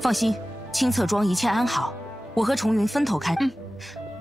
放心，清侧庄一切安好，我和重云分头开。嗯，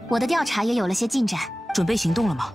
我的调查也有了些进展，准备行动了吗？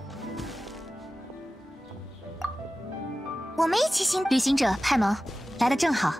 我们一起行。旅行者派蒙，来的正好。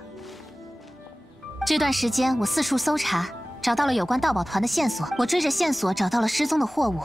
这段时间我四处搜查，找到了有关盗宝团的线索。我追着线索找到了失踪的货物，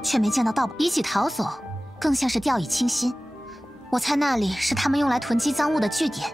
却没见到盗宝。比起逃走，更像是掉以轻心。我猜那里是他们用来囤积赃物的据点。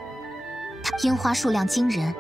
樱花数量惊人，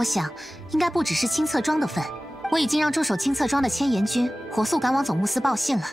我想应该不只是青侧庄的份。我已经让驻守青侧庄的千岩军火速赶往总务司报信了。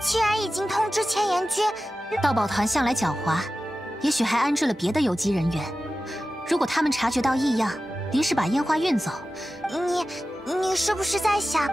既然已经通知千岩军，盗宝团向来狡猾。也许还安置了别的游击人员。如果他们察觉到异样，临时把烟花运走，你你是不是在想，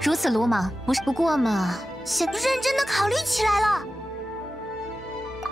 如此鲁莽？不是，不过嘛，现认真的考虑起来了。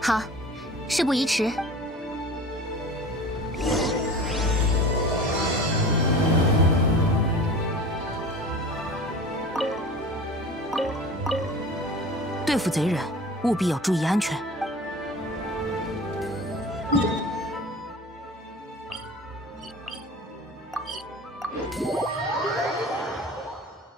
好，事不宜迟。贼人，务必要注意安全。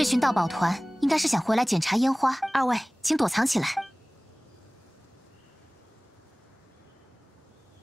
这群盗宝团应该是想回来检查烟花，二位请躲藏起来。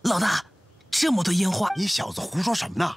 老大，这么多烟花，你小子胡说什么呢？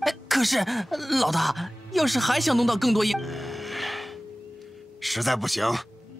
哎，可是老大，要是还想弄到更多烟，实在不行，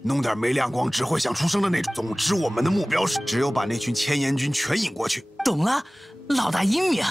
弄点没亮光只会想出声的那种。总之，我们的目标是只有把那群千岩军全引过去。懂了，老大英明。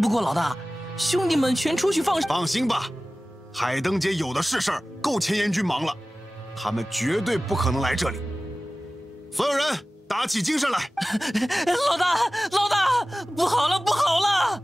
不过老大，兄弟们全出去放放心吧。海灯节有的是事儿，够千岩军忙了，他们绝对不可能来这里。所有人打起精神来！老大，老大，不好了，不好了！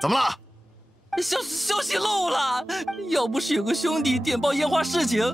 怎么了？消消息漏了！要不是有个兄弟点爆烟花事情，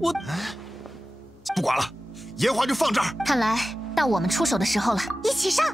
我……不管了，烟花就放这儿。看来到我们出手的时候了，一起上！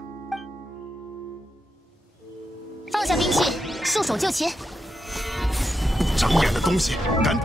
放下兵器，束手就擒。长眼的东西，敢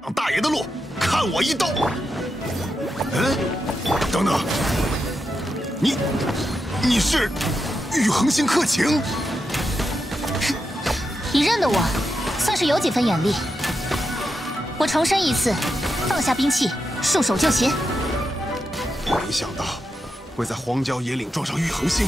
挡大爷的路！看我一刀！嗯，等等，你你是玉恒星克勤？你认得我，算是有几分眼力。我重申一次，放下兵器，束手就擒。没想到会在荒郊野岭撞上玉恒星，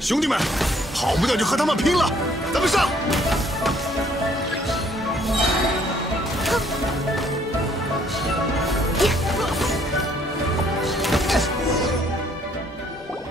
兄弟们，跑不掉就和他们拼了！咱们上！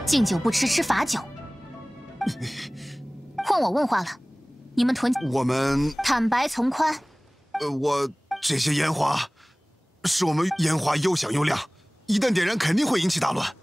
敬酒不吃吃罚酒，换我问话了，你们囤？我们坦白从宽。呃，我这些烟花，是我们烟花又响又亮。一旦点燃，肯定会引起大乱。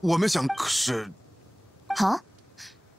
我们想，可是，好，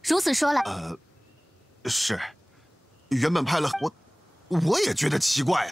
如此说来，呃，是，原本派了我，我也觉得奇怪。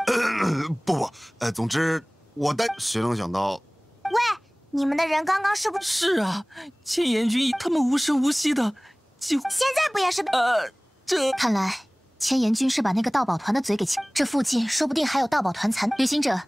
不不，呃，总之，我担，谁能想到？喂，你们的人刚刚是不？是是啊，千岩君他们无声无息的，几乎。现在不也是？呃，这看来千岩君是把那个盗宝团的嘴给亲。这附近说不定还有盗宝团残旅行者。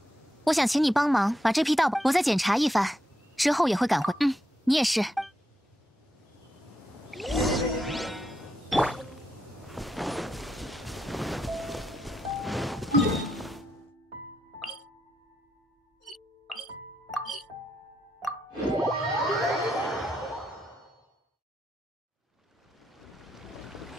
我想请你帮忙把这批盗宝，我再检查一番，之后也会赶回。嗯，你也是。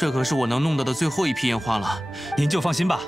这可是我能弄到的最后一批烟花了。您就放心吧，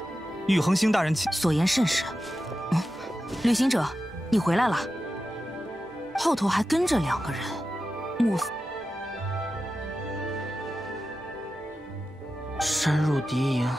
玉恒星大人所言甚是。嗯，旅行者，你回来了。后头还跟着两个人，莫非？深入敌营，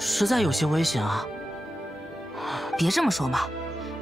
实在有些危险啊！别这么说嘛，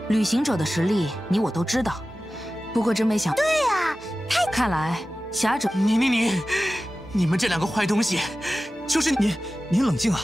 旅行者的实力你我都知道。不过真没想……对啊，太……看来侠者……你你你，你们这两个坏东西，就是您您冷静啊！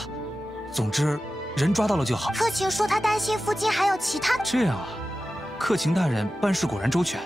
总之，人抓到了就好。克勤说他担心附近还有其他……这样啊，克勤大人办事果然周全。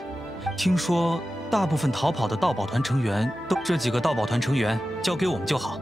听说大部分逃跑的盗宝团成员都……这几个盗宝团成员交给我们就好。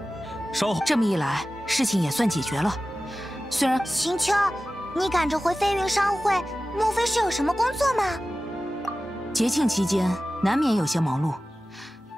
稍后，这么一来，事情也算解决了。虽然秦秋，你赶着回飞云商会，莫非是有什么工作吗？节庆期间难免有些忙碌，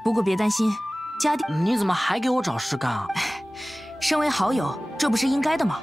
不过别担心，家弟，你怎么还给我找事干啊？身为好友，这不是应该的吗？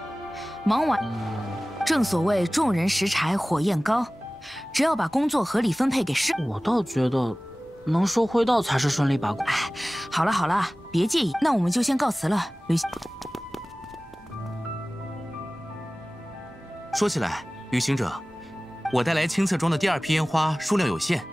忙完，正所谓众人拾柴火焰高，只要把工作合理分配给师，我倒觉得，能说会道才是顺利把。哎，好了好了。别介意，那我们就先告辞了。旅行。说起来，旅行者，我带来清册庄的第二批烟花数量有限，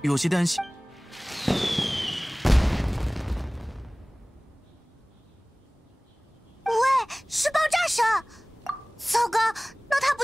有些担心。喂，是爆炸声！糟糕，那他不……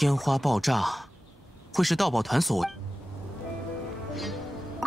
烟花爆炸，会是盗宝团所为？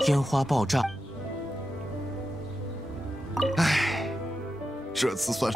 烟花爆炸，唉，这次算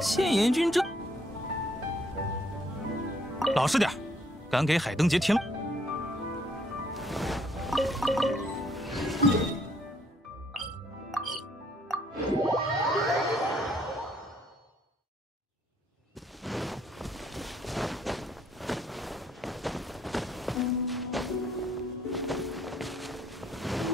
现阎君这老实点，敢给海灯节添乱。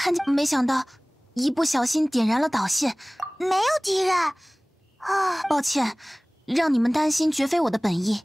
看见，没想到一不小心点燃了导线，没有敌人啊！抱歉，让你们担心绝非我的本意。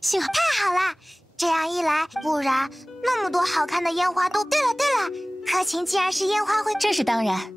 幸好太好了，这样一来，不然那么多好看的烟花都……对了对了，柯琴既然是烟花会，这是当然。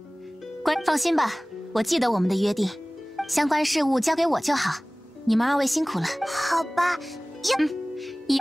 关放心吧，我记得我们的约定，相关事务交给我就好。你们二位辛苦了。好吧，嗯，一。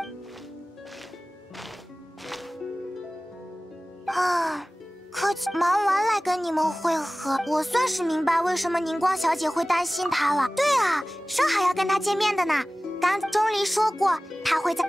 啊，可忙完来跟你们会合，我算是明白为什么凝光小姐会担心他了。对啊，正好要跟他见面的呢。刚钟离说过，他会在。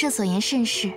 生所言甚是，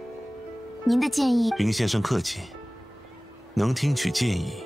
您的建议。云先生客气，能听取建议，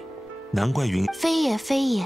难怪云。非也非也，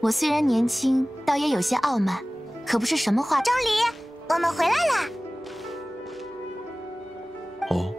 我虽然年轻，倒也有些傲慢，可不是什么话。钟离，我们回来了。哦。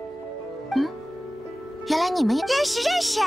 嗯，原来你们也认识认识。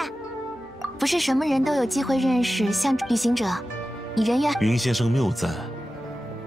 不是什么人都有机会认识，像旅行者，你人缘。云先生谬赞，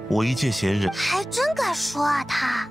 我一介闲人。还真敢说啊，他。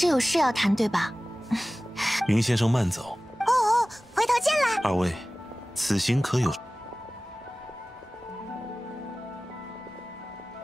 是有事要谈，对吧？云先生慢走。哦哦，回头见啦。二位，此行可有？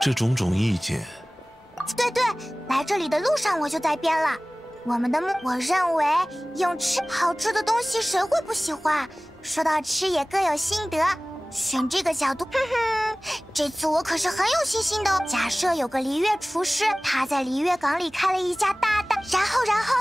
这种种意见。对对，来这里的路上我就在编了。我们的目，我认为用吃好吃的东西，谁会不喜欢？说到吃，也各有心得。选这个角度，哼哼，这次我可是很有信心的。假设有个璃月厨师，他在璃月港里开了一家大大，然后然后，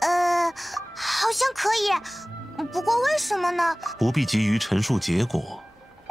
呃，好像可以。不过为什么呢？不必急于陈述结果。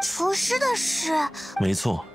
厨师的事。没错，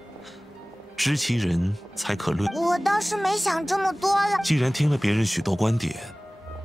知其人才可论。我倒是没想这么多了。既然听了别人许多观点，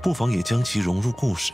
不妨也将其融入故事。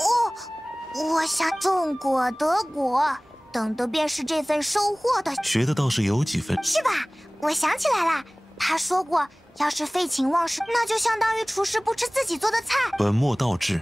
哦，我想种果得果，等的便是这份收获的。学的倒是有几分，是吧？我想起来了，他说过，要是废寝忘食，那就相当于厨师不吃自己做的菜。本末倒置，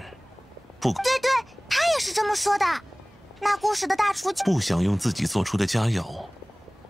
不。对对，他也是这么说的。那故事的大厨不想用自己做出的佳肴，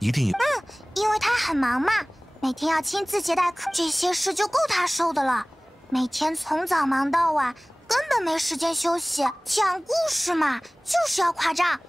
一定有。嗯，因为他很忙嘛，每天要亲自接待客，这些事就够他受的了。每天从早忙到晚，根本没时间休息。讲故事嘛，就是要夸张，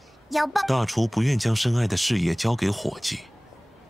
大厨不愿将深爱的事业交给伙计，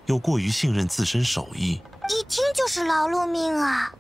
又过于信任自身手艺，一听就是劳碌命啊。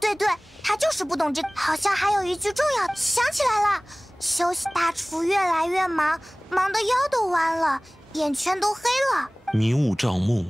对对，他就是不懂这。好像还有一句重要，想起来了。休息，大厨越来越忙，忙得腰都弯了，眼圈都黑了，迷雾障目，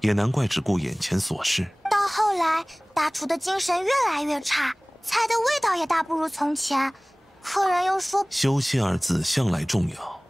也难怪只顾眼前琐事。到后来，大厨的精神越来越差，菜的味道也大不如从前。客人又说：“休息二字向来重要。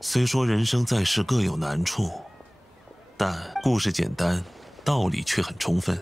虽说人生在世各有难处，但故事简单，道理却很充分。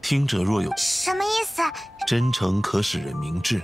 听者若有什么意思？真诚可使人明智。”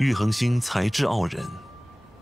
玉恒星才智傲人，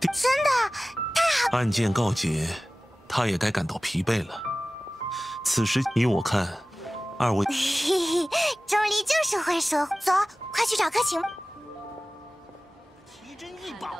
真的太好。案件告结，他也该感到疲惫了。此时依我看，二位，钟离就是会说。走，快去找柯晴。奇珍异宝。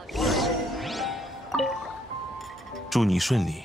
祝你顺利。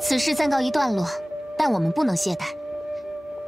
此事暂告一段落，但我们不能懈怠。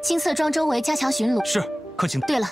青色庄周围加强巡逻。是，客卿。对了，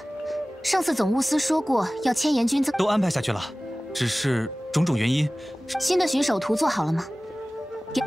上次总务司说过要迁延军增，都安排下去了，只是种种原因。新的巡守图做好了吗？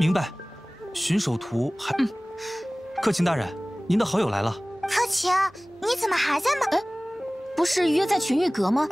明白。巡守图还……嗯。客卿大人，您的好友来了。客卿，你怎么还在忙？哎，不是约在群玉阁吗？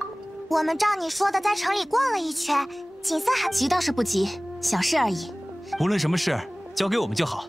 我们照你说的在城里逛了一圈，景色还……急倒是不急，小事而已。无论什么事。交给我们就好，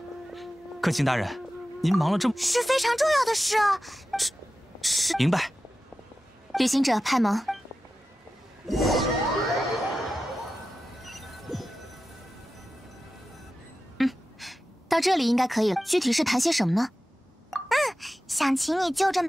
客卿大人，您忙了这么，是非常重要的事啊。是是，明白。旅行者派蒙。到这里应该可以了。具体是谈些什么呢？嗯，想请你就这。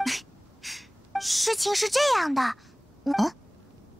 事情是这样的。嗯。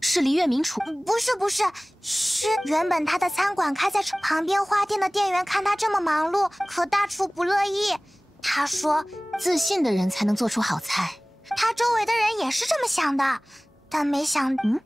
是黎月明楚？不是不是，是原本他的餐馆开在旁边花店的店员看他这么忙碌，可大厨不乐意。他说，自信的人才能做出好菜。他周围的人也是这么想的，但没想，嗯，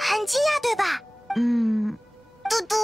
很惊讶对吧？嗯，嘟嘟，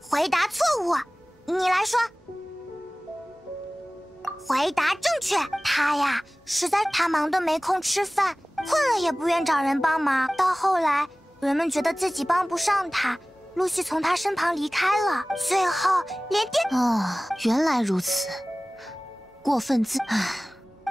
回答错误，你来说。回答正确，他呀，实在他忙得没空吃饭。困了也不愿找人帮忙，到后来人们觉得自己帮不上他，陆续从他身旁离开了，最后连电……哦，原来如此，过分自……唉，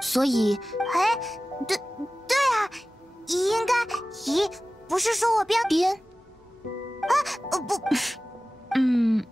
所以……哎，对对啊，应该……咦，不是说我编编？啊，呃不，嗯，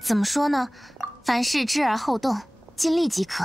怎么说呢？凡事知而后动，尽力即可。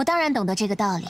我当然懂得这个道理。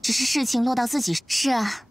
只是事情落到自己是啊，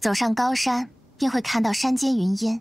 走上高山便会看到山间云烟，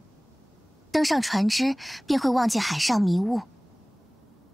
登上船只便会望见海上迷雾，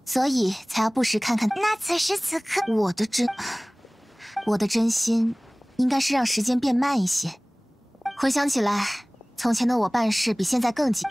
所以才要不时看看。那此时此刻，我的真，我的真心，应该是让时间变慢一些。回想起来，从前的我办事比现在更急，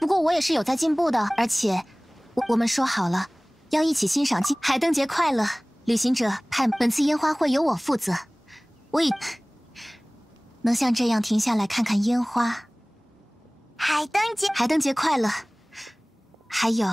不过我也是有在进步的。而且，我我们说好了，要一起欣赏海灯节快乐。旅行者派本次烟花会由我负责，我已能像这样停下来看看烟花。海灯节，海灯节快乐！还有，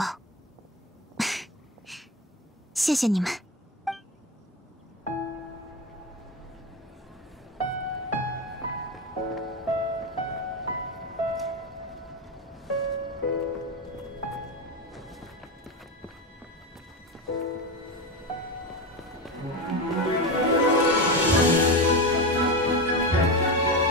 谢谢你们。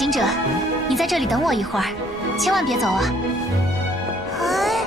行者，你在这里等我一会儿，千万别走啊！哎，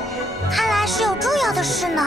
看来是有重要的事呢。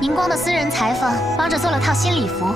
明光的私人裁缝帮着做了套新礼服，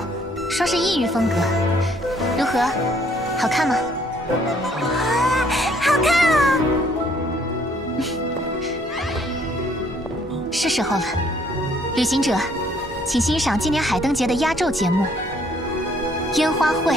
说是异域风格，如何？好看吗？好看啊！是时候了，旅行者，请欣赏今年海灯节的压轴节目——烟花会。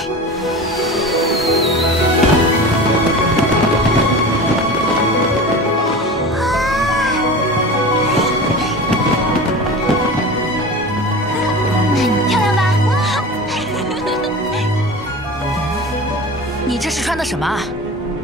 那什么？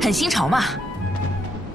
很新潮嘛。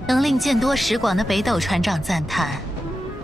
能令见多识广的北斗船长赞叹，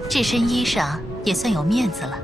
这身衣裳也算有面子了。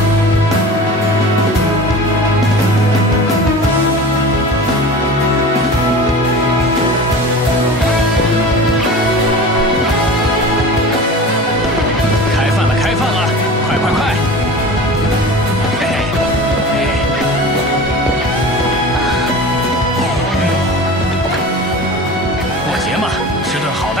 嘛，吃顿好的，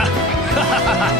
哈哈哈哈！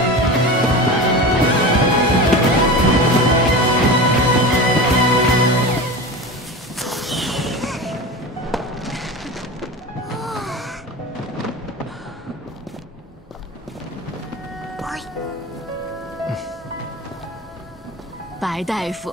白大夫，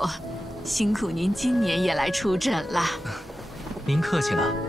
辛苦您今年也来出诊了。您客气了。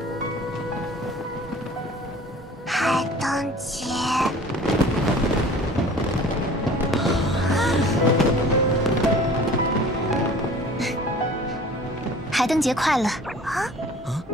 海灯节快乐！啊啊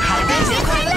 海灯节快乐！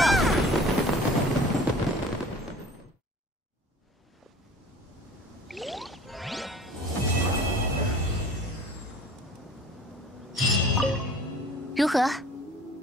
如何？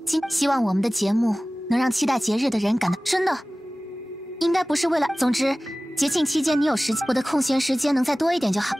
今希望我们的节目能让期待节日的人感到真的，应该不是为了。总之，节庆期间你有时间，我的空闲时间能再多一点就好。